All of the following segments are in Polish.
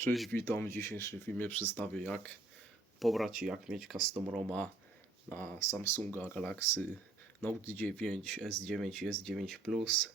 Cześć, witam. W dzisiejszym filmie przedstawię jak pobrać i jak mieć custom ROMa na Samsunga Galaxy Note 9, S9 i S9 Plus.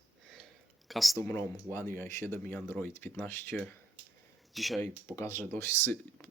Custom ROM One UI 7 i Android 15 Dzisiaj pokażę dość,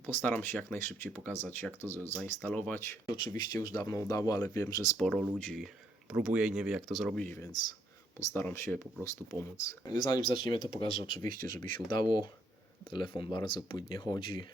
postaram się jak najszybciej pokazać jak to zainstalować. Oczywiście już dawno udało, ale wiem, że sporo ludzi próbuje i nie wie jak to zrobić, więc postaram się po prostu pomóc. Zanim zaczniemy to pokażę oczywiście, żeby się udało Telefon bardzo płynnie chodzi.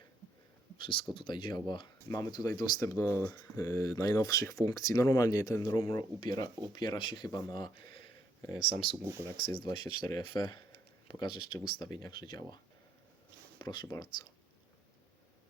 Wszystko tutaj działa. Mamy tutaj dostęp do y, najnowszych funkcji. Normalnie ten ROM upiera, opiera się chyba na y, Samsungu Galaxy S24 FE. Pokażę jeszcze w ustawieniach, że działa. Proszę bardzo.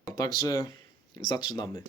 A także zaczynamy.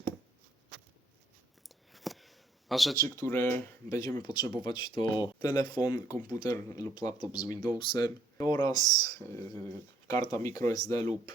A rzeczy, które będziemy potrzebować to telefon, komputer lub laptop z Windowsem oraz yy, karta microSD lub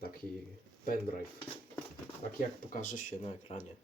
taki pendrive. Taki jak pokaże się na ekranie.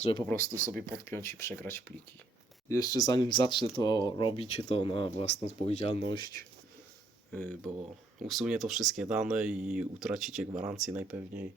Żeby po prostu sobie podpiąć i przegrać pliki. Jeszcze zanim zacznę to robić to na własną odpowiedzialność, yy, bo usunie to wszystkie dane i utracicie gwarancję najpewniej.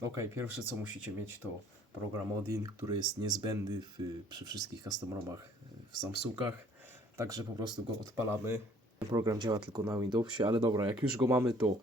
Ok, pierwsze co musicie mieć to program Odin, który jest niezbędny w, przy wszystkich custom ROMach w Samsungach. Także po prostu go odpalamy. Program działa tylko na Windowsie, ale dobra, jak już go mamy, to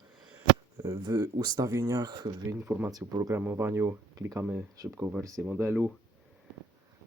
w ustawieniach, w informacji o programowaniu klikamy szybką wersję modelu,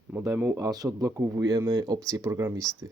modemu, aż odblokowujemy opcję programisty.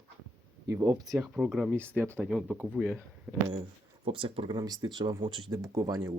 I w opcjach programisty, ja tutaj nie odblokowuję, e, w opcjach programisty trzeba włączyć debugowanie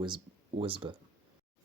USB.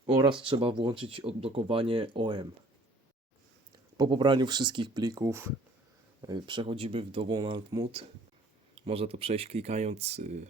Oraz trzeba włączyć odblokowanie OM. Po pobraniu wszystkich plików y, przechodzimy w Download Mode. Można to przejść klikając y,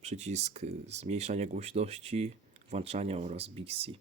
przycisk y, zmniejszania głośności, włączania oraz Bixi.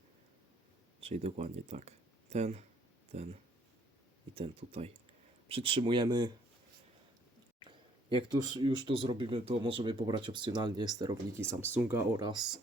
Czyli dokładnie tak. Ten, ten i ten tutaj. Przytrzymujemy. Jak już to zrobimy, to możemy pobrać opcjonalnie sterowniki Samsunga oraz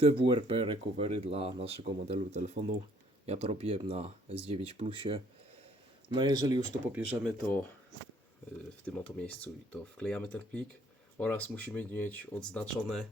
TWRP recovery dla naszego modelu telefonu. Ja to robiłem na S9 Plusie. No jeżeli już to pobierzemy, to y, w tym oto miejscu i to wklejamy ten plik oraz musimy mieć odznaczone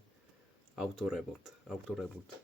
autoreboot. autoreboot.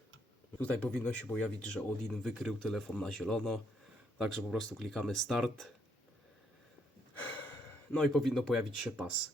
Tutaj powinno się pojawić, że Odin wykrył telefon na zielono. Także po prostu klikamy start. No i powinno pojawić się pas.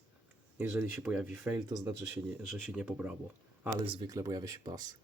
Jeżeli się pojawi fail, to znaczy, się nie, że się nie pobrało. Ale zwykle pojawia się pas.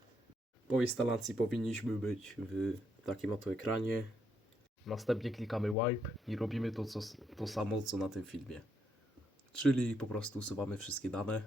Po instalacji powinniśmy być w takim oto ekranie. Następnie klikamy wipe i robimy to, co, to samo co na tym filmie. Czyli po prostu usuwamy wszystkie dane.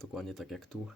Dokładnie tak jak tu.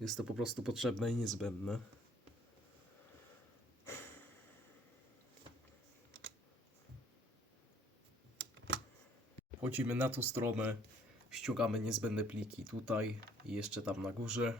Jest to po prostu potrzebne i niezbędne. Wchodzimy na tą stronę, ściągamy niezbędne pliki tutaj i jeszcze tam na górze.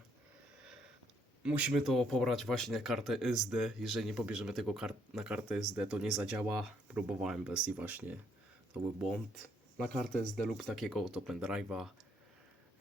Musimy to pobrać właśnie na kartę SD. Jeżeli nie pobierzemy tego na kartę SD, to nie zadziała. Próbowałem bez i właśnie to był błąd. Na kartę SD lub takiego oto pendrive'a.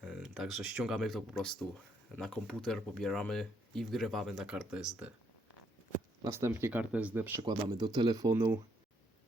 E, Także ściągamy to po prostu na komputer, pobieramy i wgrywamy na kartę SD. Następnie kartę SD przekładamy do telefonu.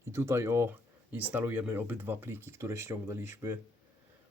I tutaj o instalujemy obydwa pliki, które ściągnęliśmy.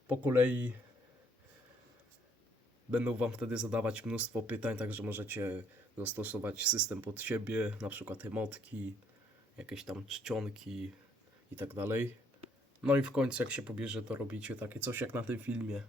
Po kolei będą Wam wtedy zadawać mnóstwo pytań, także możecie dostosować system pod siebie, na przykład emotki, jakieś tam czcionki i tak dalej. No i w końcu jak się pobierze, to robicie takie coś jak na tym filmie.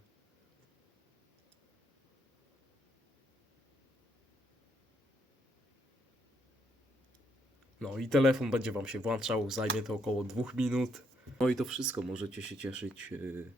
No i telefon będzie Wam się włączał, zajmie to około dwóch minut. No i to wszystko, możecie się cieszyć yy,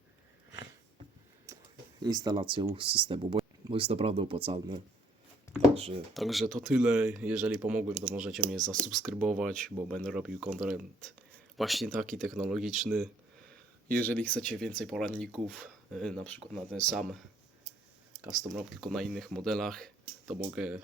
instalacją systemu, bo, bo jest naprawdę opłacalne. Także, także to tyle. Jeżeli pomogłem, to możecie mnie zasubskrybować, bo będę robił content właśnie taki technologiczny. Jeżeli chcecie więcej poradników, yy, na przykład na ten sam custom ROM, tylko na innych modelach, to mogę e,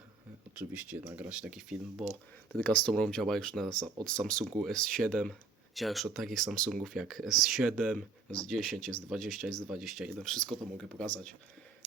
oczywiście nagrać taki film, bo ten custom działa już na, od Samsungu S7. Działa już od takich Samsungów jak S7, S10, S20, S21. Wszystko to mogę pokazać.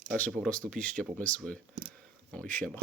Także po prostu piszcie pomysły. No i siema.